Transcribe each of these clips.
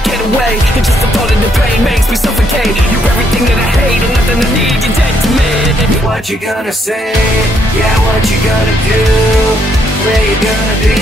play And just the thought of the pain makes me suffocate You're everything that I hate and nothing I need You're dead to me What you gonna say? Yeah, what you gonna do? Where you gonna be?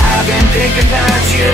I've been thinking about you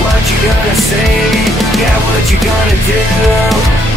What you gonna say? Yeah, what you gonna do?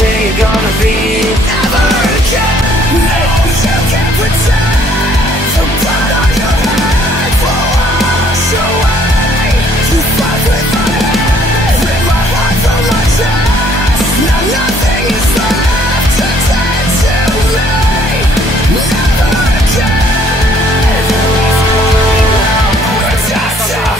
Where you gonna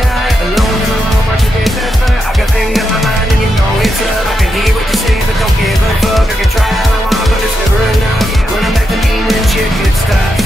Alone in my room watching that fire I got things in my mind and you know it's up I can hear what you say but don't give a fuck I can try all I want but it's never enough When I'm back to mean and shit gets tough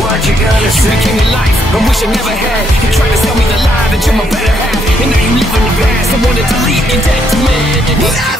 What you gonna You say? became a life I wish I never had You tried to sell me the lie that you're my better half And now you live in the past I wanted to leave you dead to me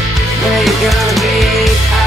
where you gonna be?